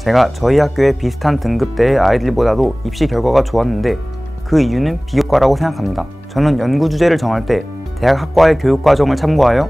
제가 저희 학교의 비슷한 등급대의 아이들보다도 입시 결과가 좋았는데 그 이유는 비교과라고 생각합니다. 저는 연구 주제를 정할 때 대학 학과의 교육 과정을 참고하여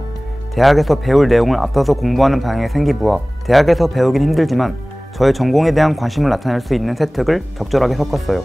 대학에서 배울 내용을 앞서서 공부하는 방향의 생기부와 대학에서 배우긴 힘들지만 저의 전공에 대한 관심을 나타낼 수 있는 세특을 적절하게 섞었어요.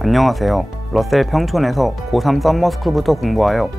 안녕하세요. 러셀 평촌에서 고3 썸머스쿨부터 공부하여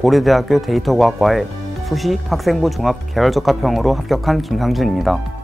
고려대학교 데이터과학과에 수시 학생부 종합 계열적합형으로 합격한 김상준입니다.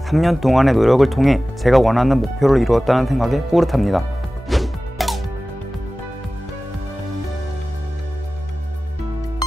3년 동안의 노력을 통해 제가 원하는 목표를 이루었다는 생각에 뿌듯합니다.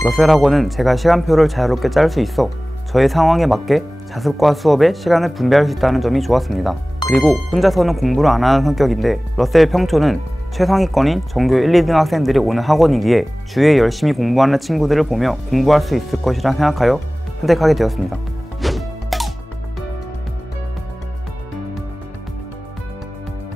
러셀 학원은 제가 시간표를 자유롭게 짤 수 있어 저의 상황에 맞게 자습과 수업에 시간을 분배할 수 있다는 점이 좋았습니다. 그리고 혼자서는 공부를 안 하는 성격인데 러셀 평촌은 최상위권인 전교 1, 2등 학생들이 오는 학원이기에 주위에 열심히 공부하는 친구들을 보며 공부할 수 있을 것이라 생각하여 선택하게 되었습니다.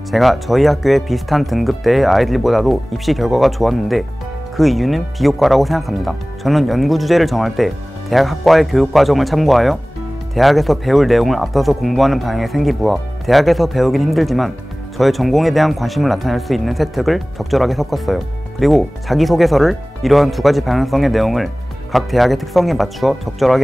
제가 저희 학교의 비슷한 등급대의 아이들보다도 입시 결과가 좋았는데 그 이유는 비교과라고 생각합니다. 저는 연구 주제를 정할 때 대학 학과의 교육 과정을 참고하여 대학에서 배울 내용을 앞서서 공부하는 방향의 생기부와 대학에서 배우긴 힘들지만 저의 전공에 대한 관심을 나타낼 수 있는 세특을 적절하게 섞었어요. 그리고 자기소개서를 이러한 두 가지 방향성의 내용을 각 대학의 특성에 맞추어 적절하게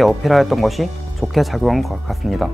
어필하였던 것이 좋게 작용한 것 같습니다.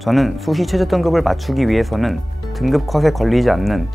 저는 수시 최저 등급을 맞추기 위해서는 등급 컷에 걸리지 않는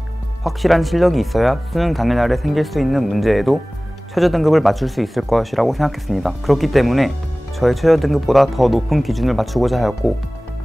확실한 실력이 있어야 수능 당일날에 생길 수 있는 문제에도 최저 등급을 맞출 수 있을 것이라고 생각했습니다. 그렇기 때문에 저의 최저 등급보다 더 높은 기준을 맞추고자 하였고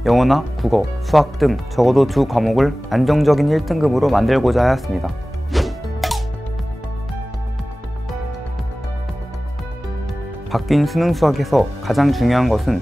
영어나 국어, 수학 등 적어도 두 과목을 안정적인 1등급으로 만들고자 하였습니다. 바뀐 수능 수학에서 가장 중요한 것은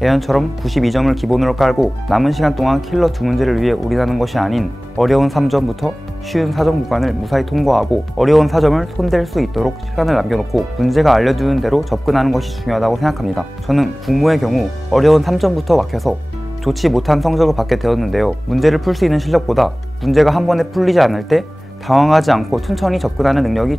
예전처럼 92점을 기본으로 깔고 남은 시간 동안 킬러 두 문제를 위해 올인하는 것이 아닌 어려운 3점부터 쉬운 4점 구간을 무사히 통과하고 어려운 4점을 손댈 수 있도록 시간을 남겨놓고 문제가 알려주는 대로 접근하는 것이 중요하다고 생각합니다. 저는 9모의 경우 어려운 3점부터 막혀서 좋지 못한 성적을 받게 되었는데요. 문제를 풀 수 있는 실력보다 문제가 한 번에 풀리지 않을 때 당황하지 않고 천천히 접근하는 능력이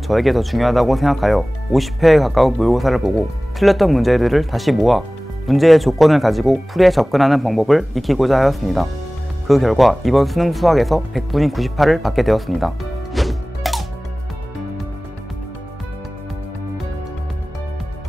저에게 더 중요하다고 생각하여 50회에 가까운 모의고사를 보고 틀렸던 문제들을 다시 모아 문제의 조건을 가지고 풀이에 접근하는 방법을 익히고자 하였습니다. 그 결과 이번 수능 수학에서 100분인 98을 받게 되었습니다.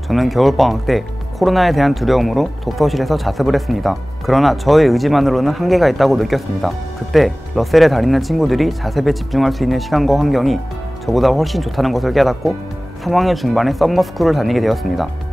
저는 겨울방학 때 코로나에 대한 두려움으로 독서실에서 자습을 했습니다. 그러나 저의 의지만으로는 한계가 있다고 느꼈습니다. 그때 러셀에 다니는 친구들이 자습에 집중할 수 있는 시간과 환경이 저보다 훨씬 좋다는 것을 깨닫고 3학년 중반에 썸머스쿨을 다니게 되었습니다.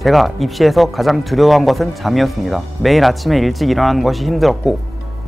제가 입시에서 가장 두려워한 것은 잠이었습니다. 매일 아침에 일찍 일어나는 것이 힘들었고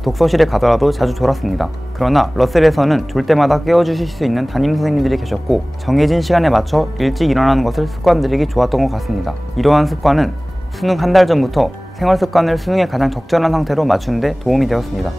독서실에 가더라도 자주 졸았습니다. 그러나 러셀에서는 졸 때마다 깨워주실 수 있는 담임 선생님들이 계셨고 정해진 시간에 맞춰 일찍 일어나는 것을 습관들이기 좋았던 것 같습니다. 이러한 습관은 수능 한 달 전부터 생활 습관을 수능에 가장 적절한 상태로 맞추는 데 도움이 되었습니다.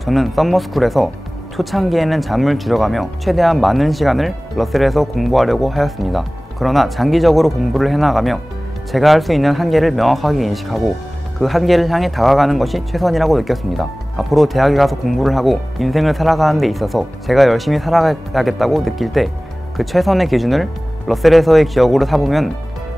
저는 썸머스쿨에서 초창기에는 잠을 줄여가며 최대한 많은 시간을 러셀에서 공부하려고 하였습니다. 그러나 장기적으로 공부를 해나가며 제가 할 수 있는 한계를 명확하게 인식하고 그 한계를 향해 다가가는 것이 최선이라고 느꼈습니다. 앞으로 대학에 가서 공부를 하고 인생을 살아가는 데 있어서 제가 열심히 살아가야겠다고 느낄 때 그 최선의 기준을 러셀에서의 기억으로 삼으면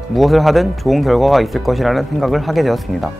무엇을 하든 좋은 결과가 있을 것이라는 생각을 하게 되었습니다.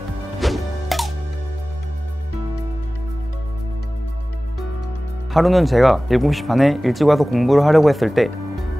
하루는 제가 7시 반에 일찍 와서 공부를 하려고 했을 때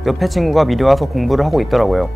옆에 친구가 미리 와서 공부를 하고 있더라고요.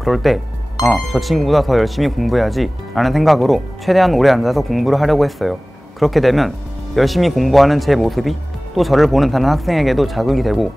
그럴 때, 아, 저 친구보다 더 열심히 공부해야지 라는 생각으로 최대한 오래 앉아서 공부를 하려고 했어요. 그렇게 되면 열심히 공부하는 제 모습이 또 저를 보는 다른 학생에게도 자극이 되고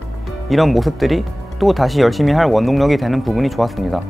이런 모습들이 또 다시 열심히 할 원동력이 되는 부분이 좋았습니다.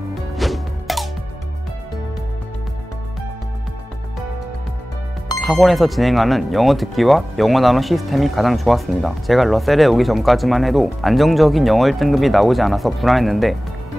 학원에서 진행하는 영어 듣기와 영어 단어 시스템이 가장 좋았습니다. 제가 러셀에 오기 전까지만 해도 안정적인 영어 1등급이 나오지 않아서 불안했는데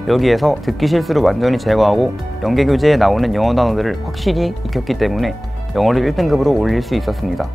여기에서 듣기 실수를 완전히 제거하고 연계 교재에 나오는 영어 단어들을 확실히 익혔기 때문에 영어를 1등급으로 올릴 수 있었습니다.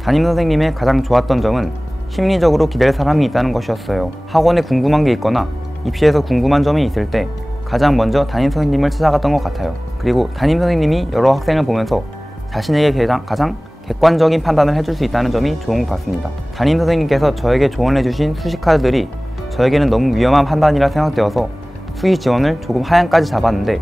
담임 선생님의 가장 좋았던 점은 심리적으로 기댈 사람이 있다는 것이었어요. 학원에 궁금한 게 있거나 입시에서 궁금한 점이 있을 때 가장 먼저 담임 선생님을 찾아갔던 것 같아요. 그리고 담임 선생님이 여러 학생을 보면서 자신에게 가장, 가장 객관적인 판단을 해줄 수 있다는 점이 좋은 것 같습니다. 담임 선생님께서 저에게 조언해주신 수시 카드들이 저에게는 너무 위험한 판단이라 생각되어서 수시 지원을 조금 하향까지 잡았는데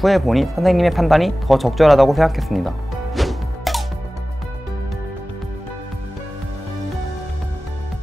후에 보니 선생님의 판단이 더 적절하다고 생각했습니다.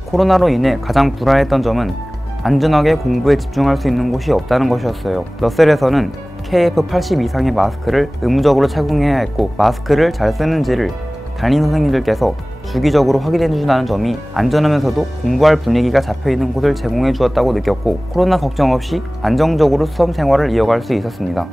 코로나로 인해 가장 불안했던 점은 안전하게 공부에 집중할 수 있는 곳이 없다는 것이었어요. 러셀에서는 KF80 이상의 마스크를 의무적으로 착용해야 했고 마스크를 잘 쓰는지를 담임 선생님들께서 주기적으로 확인해 주신다는 점이 안전하면서도 공부할 분위기가 잡혀 있는 곳을 제공해 주었다고 느꼈고 코로나 걱정 없이 안정적으로 수험 생활을 이어갈 수 있었습니다.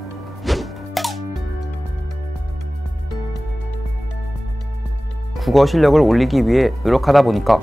국어 실력을 올리기 위해 노력하다 보니까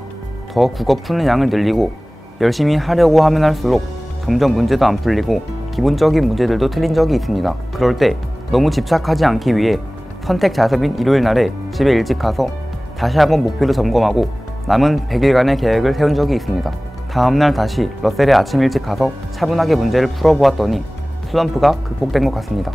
더 국어 푸는 양을 늘리고 열심히 하려고 하면 할수록 점점 문제도 안 풀리고 기본적인 문제들도 틀린 적이 있습니다. 그럴 때 너무 집착하지 않기 위해 선택 자습인 일요일 날에 집에 일찍 가서 다시 한번 목표를 점검하고 남은 100일간의 계획을 세운 적이 있습니다. 다음날 다시 러셀에 아침 일찍 가서 차분하게 문제를 풀어보았더니 슬럼프가 극복된 것 같습니다.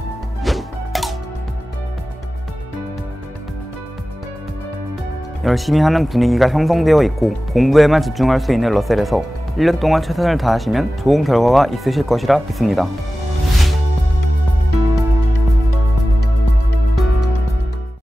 열심히 하는 분위기가 형성되어 있고 공부에만 집중할 수 있는 러셀에서 1년 동안 최선을 다하시면 좋은 결과가 있으실 것이라 믿습니다.